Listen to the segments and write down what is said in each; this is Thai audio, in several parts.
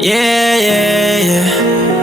Yeah, yeah.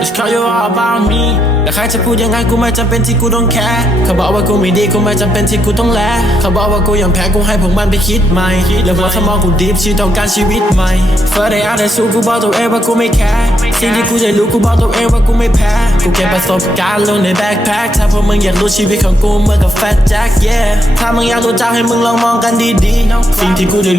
Just call you all about me แต่ใครจะพูดยังไงกูไม่จำเป็นที่กูต้องแคร์เขาบอกว่ากูไม่ดีกูไม่จำเป็นที่กูต้องแลเขาบอกว่ากูยังแพ้กูให้พวกมันไปคิดใหม่แล้วหัวสมองกูดีฟชีต้องการชีวิตใหม่ First day out ในสู้กูบอกตัวเองว่ากูไม่แคร์สิ่งที่กูจะรู้กูบอกตัวเองว่ากูไม่แพ้กูเก็บประสบการณ์ลงในแบ็คแพ็คถ้าพวกมึงอยากรู้ชีวิตของกูเมื่อกับแฟตแจ็ค yeah ถ้ามึงอยากรู้จักให้มึงลองมองกันดีๆสิ่งที่กูได้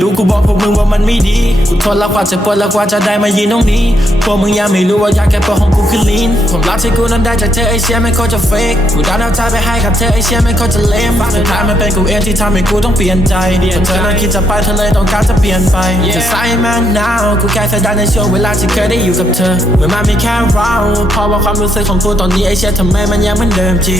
รู้กูบอกพวกมึงว่ามันไม่ดีกูทนแล้วกว่าจะปวดแล้วกว่าจะได้มายืนตรงนี้พวกมึงยังไม่รู้ว่าอยากแค่ปิดห้องกูคือลีนผมรักที่กูนั้นได้จากเธอไอเชียไม่โคตรจะเฟกกูดาวน้ำใจไปให้กับเธอไอเชียไม่โคตรจะเลมสุดท้ายมันเป็นกูเองที่ทำให้กูต้องเปลี่ยนใจถ้าเธอนั้นคิดจะไปเธอเลยต้องการจะเปลี่ยนไปจะใส่มัน now กูแค่เสียดายในช่วงเวลาที่เคยได้อยู่กับเธอเมื่อมันมีแค่เราเพราะว่าความรู้สึกของกูตอนนี้ไอเชียทำไมมันยังเหมือนเดิมจี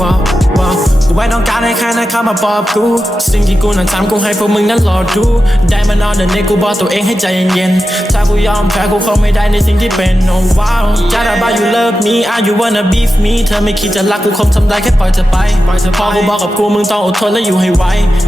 ว้าวว้าวกูไม่ ต้องการให้ใครนั้นเข้ามาปลอบกู สิ่งที่กูนั้นทำกูให้พวกมึงนั้นรอดู ได้มานอนเดินในกูบอกตัวเองให้ใจเย็นๆถ้ากูยอมแพ้กูคงไม่ได้ในสิ่งที่เป็น oh wow จะได้บ้า you love me are you wanna beef me เธอไม่คิดจะรักกูคงทำได้แค่ปล่อยเธอไปปล่อยเธอพอกูบอกกับกูมึงต้องอดทนและอยู่ให้ไหว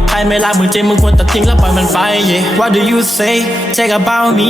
ใครไม่รักมึงจริงมึงควรตัดทิ้งแล้วปล่อยมันไป yeah what do you say take about me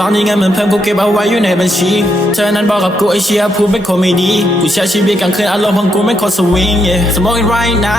ตอนนี้เงินมันเพิ่มกูเก็บเอาไว้อยู่ในบัญชี เธอนั้นบอกกับกูไอเชียพูดเป็นคนไม่ดีกูใช้ชีวิตกลางคืนอารมณ์ของกูไม่คนสวิง yeah smoking right now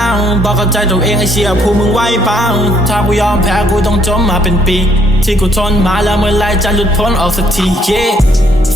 บอกกับใจตัวเองไอเชียพูดมึงไว้เปล่าถ้ากูยอมแพ้กูต้องจมมาเป็นปี ที่กูทนมาแล้วเมื่อไรจะหลุดพ้นออกสักที yeah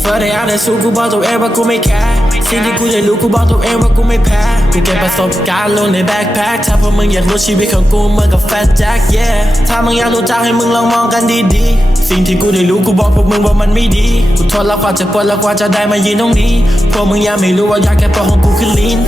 First day out ในสู้กูบอกตัวเองว่ากูไม่แคร์สิ่งที่กูได้รู้กูบอกตัวเองว่ากูไม่แพ้กูเก็บประสบการณ์ลงในแบ็คแพ็คถ้าพวกมึงอยากรู้ชีวิตของกูเหมือนกับแฟตแจ็ค yeah ถ้ามึงอยากรู้จักให้มึงลองมองกันดีๆ สิ่งที่กูได้รู้กูบอกพวกมึงว่ามันไม่ดี กูทนแล้วกว่าจะปวดแล้วกว่าจะได้มายืนตรงนี้ พวกมึงยังไม่รู้ว่าอยากแค่ปอของกูคือลีน